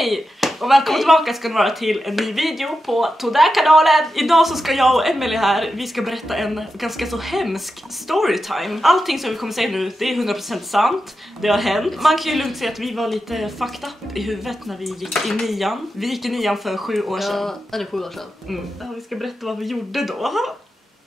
Hej! Och välkomna tillbaka ska ni vara till en ny video på Todär-kanalen! Idag så ska jag och Emily här, vi ska berätta en ganska så hemsk storytime. Allting som vi kommer säga nu, det är 100% sant, det har hänt. Man kan ju lugnt säga att vi var lite fucked up i huvudet när vi gick i nian. Vi gick i nian för sju år sedan. Ja, det sju år sedan? Mm. Ja, vi ska berätta vad vi gjorde då.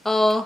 Ja.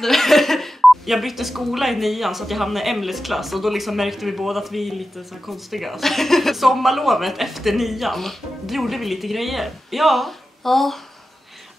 Jag bytte skola i nian så att jag hamnade i Emelies klass och då liksom märkte vi båda att vi är lite så här konstiga. Sommarlovet efter nian, då gjorde vi lite grejer. Ja, Ja,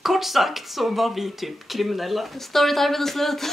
kort sagt så var vi typ kriminella. storytimen är slut.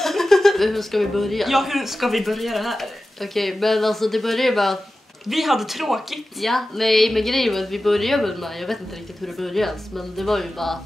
Hur ska vi börja? Ja, hur ska vi börja det här? Okej, men alltså det börjar med att... Vi hade tråkigt. Ja, nej men grejen var att vi började väl med, jag vet inte riktigt hur det började men det var ju bara...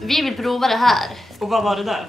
Vi vill prova det här Och vad var det där?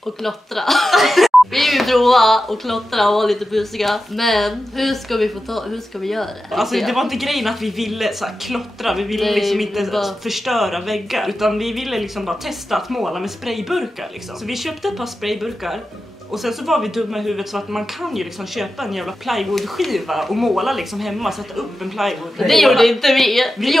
Och klottra. vi vill prova och klottra och vara lite busiga. Men hur ska vi få ta, hur ska vi göra det? Alltså det var inte grejen att vi ville så här, klottra, vi ville Nej, liksom inte bara- förstöra väggar utan vi ville liksom bara testa att måla med sprayburkar liksom. Så vi köpte ett par sprayburkar och sen så var vi dumma i huvudet så att man kan ju liksom köpa en jävla plywoodskiva och måla liksom hemma, sätta upp en plywood. Det gjorde inte vi. Vi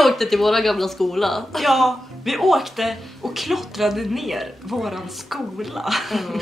åkte till våra gamla skola. Ja, vi åkte och klottrade ner våran skola.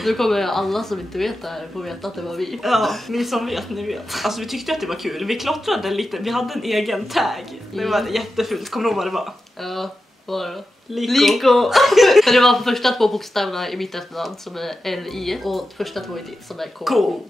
Nu kommer alla som inte vet det här få veta att det var vi. Ja, ni som vet, ni vet. Alltså vi tyckte att det var kul. Vi klottrade lite, vi hade en egen tag. Det var Mm. jättefult, kommer du ihåg vad det var? Ja, vad var det? Liko. Liko! För det var första två bokstäverna i mitt efternamn som är L-I och första två som är K. Ko.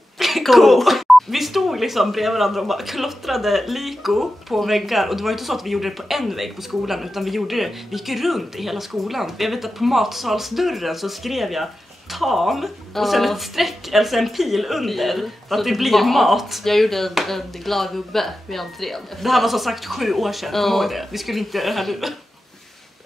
Ko. Vi stod liksom bredvid varandra och bara klottrade liko på väggar och det var ju inte så att vi gjorde det på en vägg på skolan utan vi gjorde det, vi gick runt i hela skolan. Jag vet att på matsalsdörren så skrev jag tam och sen ett streck, alltså en pil under så att Så det blir mat. Jag gjorde en, en glad gubbe vid entrén. Det här var som sagt sju år sedan, kom ihåg det? Vi skulle inte göra det här nu.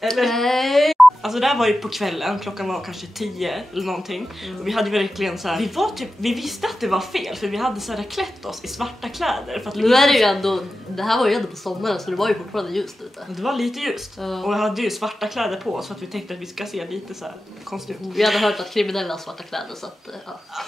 Eller? Nej! Alltså det här var ju på kvällen, klockan var kanske 10 eller någonting. Och vi hade verkligen så här, vi var typ, vi visste att det var fel för vi hade så här klätt oss i svarta kläder. För att Nu är det ju ändå, det här var ju ändå på sommaren så det var ju fortfarande ljust ute. Det var lite ljust. Ja. Och vi hade ju svarta kläder på oss för att vi tänkte att vi ska se lite så här konstigt ut. Vi hade hört att kriminella har svarta kläder så att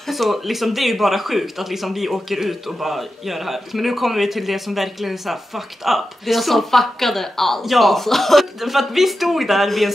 ja. Så liksom det är ju bara sjukt att liksom vi åker ut och bara gör det här. Men nu kommer vi till det som verkligen är så här fucked up. Det Så- som fuckade allt Ja. alltså. För att vi stod där vid en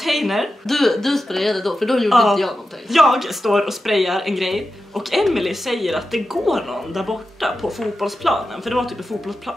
sopcontainer Du, du sprayade då för då gjorde Ja. inte jag någonting. Jag står och sprayar en grej och Emily säger att det går någon där borta på fotbollsplanen för det var typ en fotbollsplan.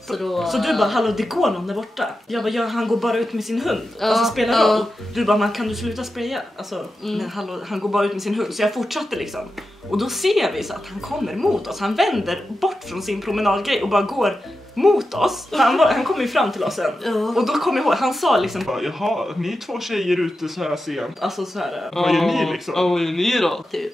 Så då- så du bara hallå det går någon där borta. Jag bara ja han går bara ut med sin hund. Ja, alltså spelar ja. roll. Du bara man kan du sluta spraya? Alltså nej, hallå, han går bara ut med sin hund så jag fortsatte liksom. Och då ser vi så att han kommer mot oss. Han vänder bort från sin promenadgrej och bara går mot oss. Han, var, han kommer ju fram till oss sen. Ja. Och då kommer jag ihåg, han sa liksom Bara, Jaha, ni är två tjejer ute så här sent. alltså så här. Vad gör ni liksom? Ja, vad gör ni då? Typ.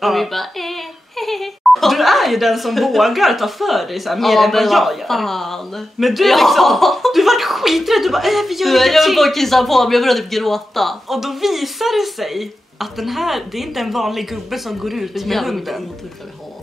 Ja. Och vi bara eh, hehehe. Du är ju den som vågar ta för dig så här, mer Ja än vad men jag gör. fan. Men du är Ja. liksom, du vart skiträdd, du bara äh, vi gör Du, jag ingenting. höll på att kissa på mig, jag började typ gråta. Och då visar det sig att den här, det är inte en vanlig gubbe som går ut med hunden. otur kan vi ha.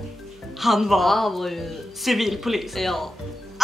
Han var Han var ju... civilpolis. Ja.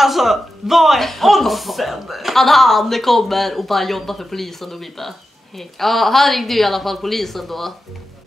Alltså, vad är oddsen? Han, han kommer och bara jobbar för polisen och vi bara... hej. Ja, här ringde ju i alla fall polisen då.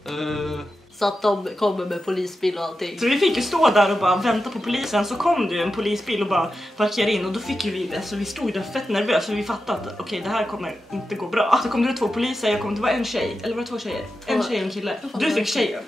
Eh, Så att de kommer med polisbil och allting. Så vi fick ju stå där och bara vänta på polisen så kom det ju en polisbil och bara parkerade in och då fick ju vi, alltså vi stod där fett nervösa för vi fattade att okej det här kommer inte gå bra. Så kom det två poliser, jag kom, det var en tjej, eller var det två tjejer? En tjej och en kille. Du fick tjejen.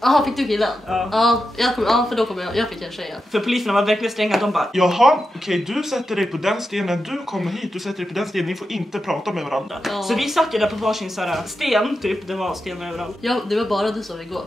Jaha, fick du killen? Ja. Ja, jag kom, ja för då kom jag, jag fick en tjej. För poliserna var verkligen stränga, de bara Jaha, okej du sätter dig på den stenen, du kommer hit, du sätter dig på den stenen, ni får inte prata med varandra. Ja. Så vi satt ju där på varsin så här sten, typ, det var stenar överallt. Ja, det var bara du som fick gå.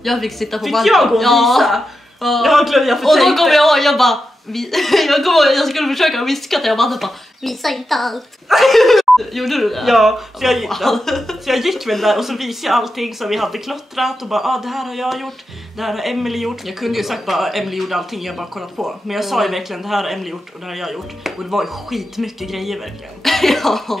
Jag fick sitta på Fick marken. jag gå och ja. visa? Ja. Jag glömde, jag Och då förtänkte. kom jag ihåg, jag bara... Vi, jag, kom, ihåg, jag skulle försöka viska till Amanda bara Visa inte allt. Gjorde du det? Ja, så jag, gick, så jag gick väl där och så visade jag allting som vi hade klottrat och bara ah, det här har jag gjort, det här har Emily gjort. Jag kunde ju sagt bara Emily gjorde allting, jag bara kollat på. Men jag sa ju verkligen det här har Emily gjort och det här har jag gjort. Och det var ju skitmycket grejer verkligen. ja.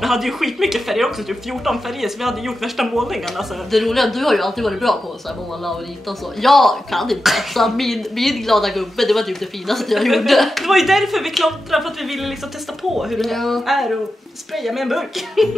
Jag hade ju skitmycket färger också, typ 14 färger så vi hade gjort värsta målningen alltså. Det roliga du har ju alltid varit bra på att måla och rita och så. Jag kan inte. Så min, min glada gubbe, det var typ det finaste jag gjorde. Det var ju därför vi klottrade, för att vi ville liksom testa på hur det Ja. är att spraya med en burk.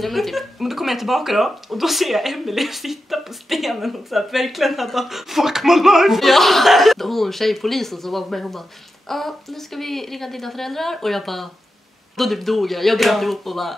Ja, men typ. Men då kommer jag tillbaka då och då ser jag Emily sitta på stenen och så här, verkligen här bara Fuck my life! Ja. Hon tjejpolisen som var med hon bara ja nu ska vi ringa dina föräldrar och jag bara då typ dog jag. Jag bröt Ja. ihop och bara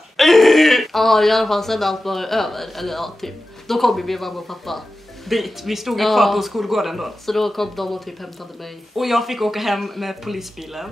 ja i alla fall sen allt var över eller ja typ då kom ju min mamma och pappa Dit. Vi stod ju Ja. kvar på skolgården då. så då kom de och typ hämtade mig. Och jag fick åka hem med polisbilen.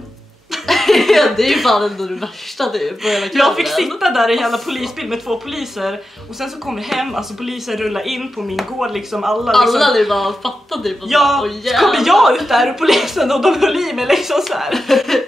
det är ju fan ändå det värsta typ på hela Jag fick sitta där i en jävla polisbil med två poliser och sen så kom vi hem, alltså polisen rullade in på min gård liksom alla liksom. Alla nu bara fattade typ och Ja, bara, "Åh, så kommer jävlar." jag ut där och polisen och de höll i mig liksom så här.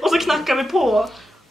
Och så knackar vi på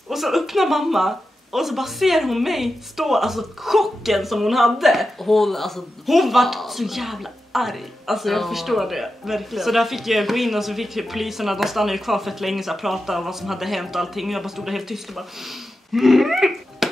och så öppnar mamma och så bara ser hon mig stå, alltså chocken som hon hade. Hon alltså Hon var fan. så jävla arg. Alltså jag Ja. förstår det, verkligen. Så där fick jag gå in och så fick poliserna, de stannade ju kvar för ett länge så här, prata om vad som hade hänt och allting och jag bara stod där helt tyst och bara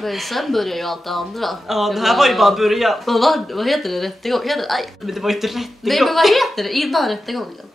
Men sen började ju allt det andra. Ja det här var ju bara början. Vad, var, vad heter det? Rättegång? Heter det? Nej. Men det var ju inte rättegång. Nej men vad heter det innan rättegången?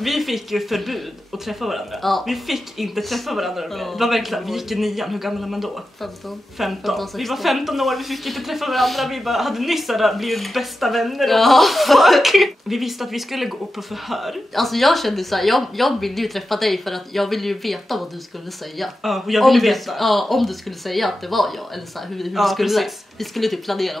Vi fick ju förbud att träffa varandra. Ja. Vi fick inte träffa varandra mer. Ja. Det var verkligen, vi gick i nian, hur gamla är man då? 15. 15. 15, vi var 16. 15 år, vi fick inte träffa varandra, vi bara hade nyss blivit bästa vänner. Ja. Fuck! Vi visste att vi skulle gå på förhör. Alltså jag kände så här, jag, jag ville ju träffa dig för att jag ville ju veta vad du skulle säga. Ja, och jag om ville du, veta. ja, om du skulle säga att det var jag eller så här, hur, hur Ja, du skulle precis. Vi skulle typ planera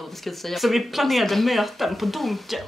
vad du skulle säga. Så vi planerade möten på Donken.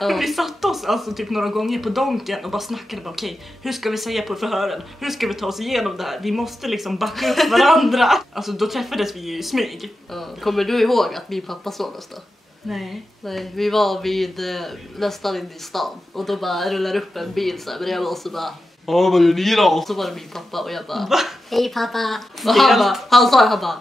Ja. Vi satte oss alltså typ några gånger på Donken och bara snackade bara okej, hur ska vi säga på förhören? Hur ska vi ta oss igenom det här? Vi måste liksom backa upp varandra. Alltså då träffades vi ju i smyg. Ja. Kommer du ihåg att min pappa såg oss då? Nej. Nej, vi var vid eh, nästan inne i stan och då bara rullar upp en bil så här bredvid oss och bara Ja, vad gör ni då? och så var det min pappa och jag bara Hej pappa! och han bara, han sa han bara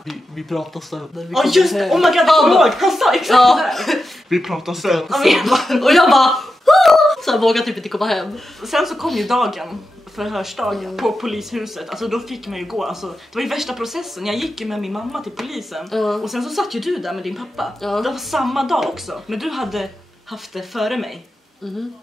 Vi, vi pratar sen. när vi Ja just det, hem. oh my god jag kommer ihåg! Han sa exakt Ja. det där! Vi pratar sen. Ja, men jag bara- Och jag bara "Woo!" så jag vågade typ inte komma hem. Sen så kom ju dagen, förhörsdagen, på polishuset. Alltså då fick man ju gå, alltså, det var ju värsta processen. Jag gick ju med min mamma till polisen Ja. och sen så satt ju du där med din pappa. Ja. Det var samma dag också, men du hade haft det före mig. Mhm.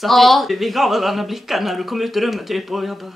Så Ja. vi, vi gav varandra blickar när du kom ut ur rummet typ och jag bara...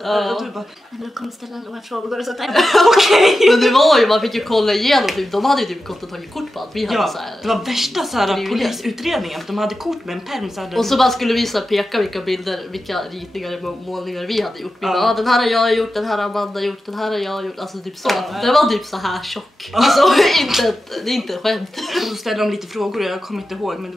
Ja. Och du bara Men du kommer ställa några frågor och sånt där. okej! Men det var ju, man fick ju kolla igenom typ, de hade ju typ gått och tagit kort på allt vi hade Ja, så här. det var värsta så här, polisutredningen. De hade kort med en pärm så här, Och så bara skulle vi så här peka vilka bilder, vilka ritningar och målningar vi hade gjort. Vi Ja. bara, den här har jag gjort, den här har Amanda gjort, den här har jag gjort. Alltså typ så. Ja. Den var typ så här tjock. Alltså inte, det är inte skämt. Och så ställde de lite frågor och jag kommer inte ihåg men det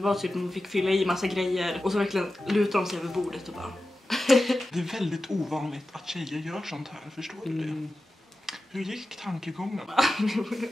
var typ man fick fylla i massa grejer och så verkligen lutade de sig över bordet och bara Det är väldigt ovanligt att tjejer gör sånt här, förstår du Mm. det? Hur gick tankegången?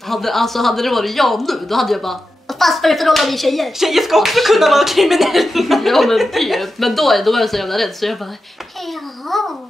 Hade, alltså hade det varit jag nu, då hade jag bara, det för vi är tjejer? Tjejer ska också kunna vara kriminella! ja men typ. Men då, då var jag så jävla rädd så jag bara, Jaha.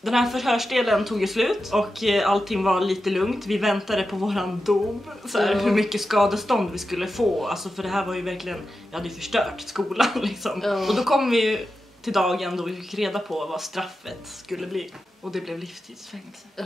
Den här förhörsdelen tog ju slut och eh, allting var lite lugnt. Vi väntade på våran dom, så här, Ja. hur mycket skadestånd vi skulle få. Alltså för det här var ju verkligen, jag hade ju förstört skolan liksom. Ja. Och då kom vi ju till dagen då vi fick reda på vad straffet skulle bli. Och det blev livstidsfängelse. ja.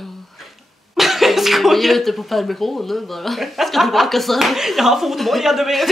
Vi, är ute på permission nu bara. Ska tillbaka sen. Jag har fotboja du vet!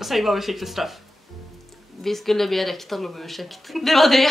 Säg vad vi fick för straff. Vi skulle be rektorn om ursäkt. Det var det.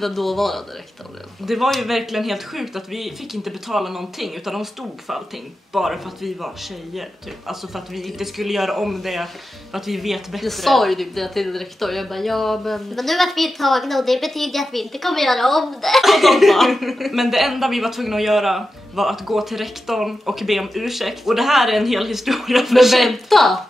Den dåvarande rektorn. Det var ju verkligen helt sjukt att vi fick inte betala någonting utan de stod för allting. Bara för att vi var tjejer typ. Alltså för att vi inte skulle göra om det, för att vi vet bättre. Jag sa ju typ det till rektorn. Jag bara, ja men Men nu att vi är tagna och det betyder att vi inte kommer göra om det. Och de bara, Men det enda vi var tvungna att göra var att gå till rektorn och be om ursäkt. Och det här är en hel historia för Men sig. vänta!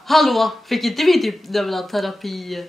Hallå! Fick inte vi typ terapi?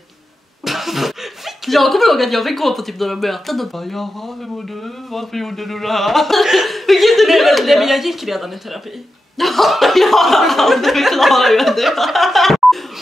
jag kommer ihåg att jag fick gå på typ några möten och bara Jaha, hur mår du? Varför gjorde du det här? Fick inte Nej, du nej, det? men jag gick redan i terapi. Ja, du förklarar ju det.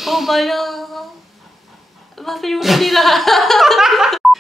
Hon bara ja. Varför gjorde ni det här?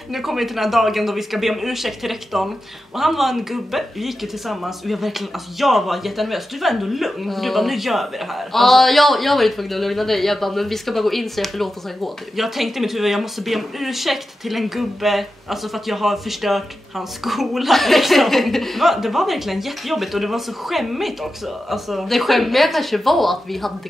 Nu kommer vi till den här dagen då vi ska be om ursäkt till rektorn. Och han var en gubbe, vi gick ju tillsammans. Vi var verkligen, alltså jag var jättenervös, du var ändå lugn. Du Ja. bara, nu gör vi det här. Alltså, Ja, jag, jag var ju tvungen att lugna dig. Jag bara, men vi ska bara gå in, säga förlåt och sen gå typ. Jag tänkte i mitt huvud jag måste be om ursäkt till en gubbe, alltså för att jag har förstört hans skola. Liksom. Det, var, det var verkligen jättejobbigt och det var så skämmigt också. Alltså, Det skämmiga kanske var att vi hade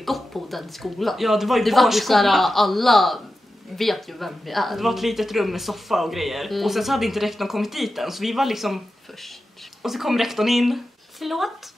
gått på den skolan. ja, det var ju Det vår var ju såhär, skola. alla vet ju vem vi är. Det var ett litet rum med soffa och grejer. Mm. Och sen så hade inte rektorn kommit dit än så vi var liksom... först. Och så kom rektorn in. Förlåt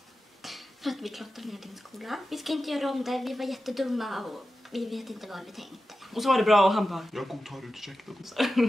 för att vi klottrade ner din skola. Vi ska inte göra om det. Vi var jättedumma och vi vet inte vad vi tänkte. Och så var det bra och han bara Jag godtar ursäkten.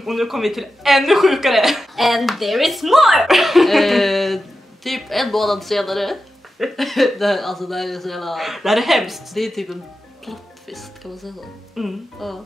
och nu kommer vi till ännu sjukare. And there is more! Eh, typ en månad senare. det, här, alltså det här är så jävla... Det här är hemskt. Det är typ en plattfist kan man säga så. Mm. Ja.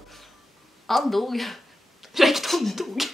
Han dog. Rektorn dog.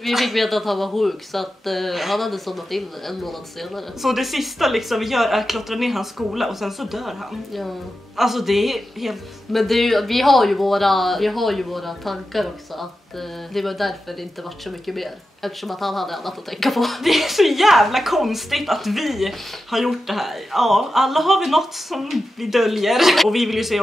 Vi fick veta att han var sjuk så att eh, han hade somnat in en månad senare. Så det sista liksom vi gör är att klottra ner hans skola och sen så dör han. Ja. Alltså det är helt... Men det är ju, vi, har ju våra, vi har ju våra tankar också att eh, det var därför det inte vart så mycket mer. Eftersom att han hade annat att tänka på. Det är så jävla konstigt att vi har gjort det här. Ja, alla har vi något som vi döljer. Och vi vill ju säga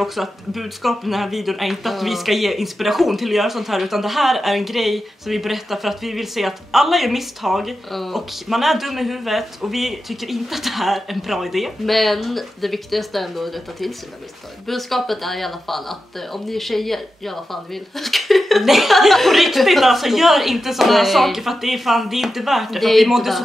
också att budskapet i den här videon är inte att vi ska ge inspiration till att göra sånt här utan det här är en grej som vi berättar för att vi vill se att alla gör misstag och man är dum i huvudet och vi tycker inte att det här är en bra idé. Men det viktigaste är ändå att rätta till sina misstag. Budskapet är i alla fall att eh, om ni är tjejer, gör vad fan ni vill. Nej, på riktigt alltså, gör inte sådana saker för att det är fan, det är inte värt det. Det För vi mådde så det.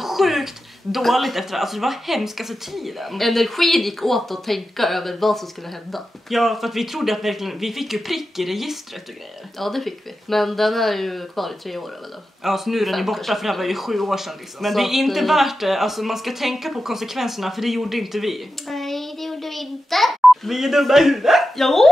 sjukt dåligt efter det. Alltså det var hemskaste tiden. Energin gick åt att tänka över vad som skulle hända. Ja, för att vi trodde att verkligen, vi fick ju prick i registret och grejer. Ja, det fick vi. Men den är ju kvar i tre år eller? Ja, så nu är den ju borta för det här var ju sju år sedan liksom. Men Så det är inte eh, värt det, alltså man ska tänka på konsekvenserna för det gjorde inte vi. Nej, det gjorde vi inte. Vi är dumma i huvudet. Ja!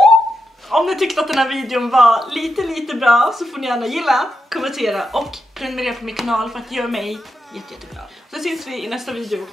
Om ni tyckte att den här videon var lite, lite bra så får ni gärna gilla, kommentera och prenumerera på min kanal för att göra mig jätte, jätteglad. Så syns vi i nästa video.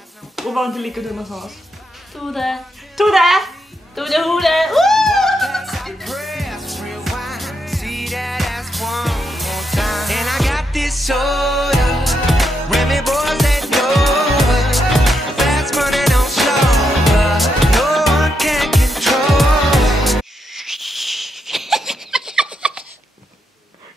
Och var inte lika dumma som oss. Tode! Tode! Tode hode!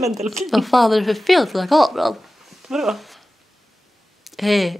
Som en delfin. Vad fan är det för fel på den här kameran? Vadå? Hej.